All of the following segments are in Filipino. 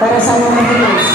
Para sa mga Diyos.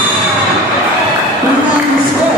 Ang gusto.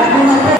Nakunata.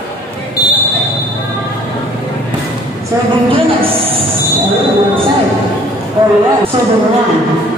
Seven units. for life. So the one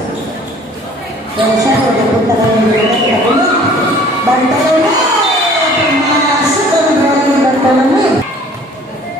Bartolome! Bartolome.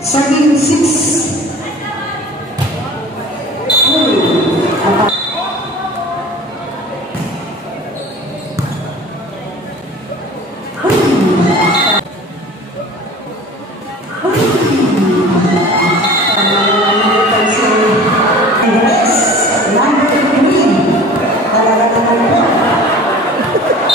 Saging 6.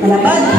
Malapad.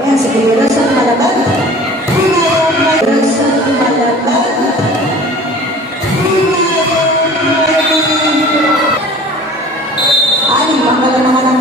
Yang sebelumnya saya mengatakan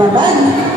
babadi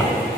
Amen.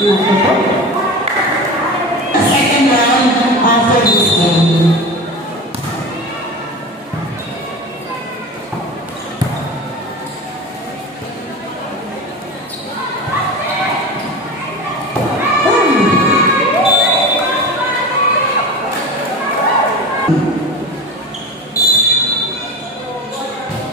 Yusuf'un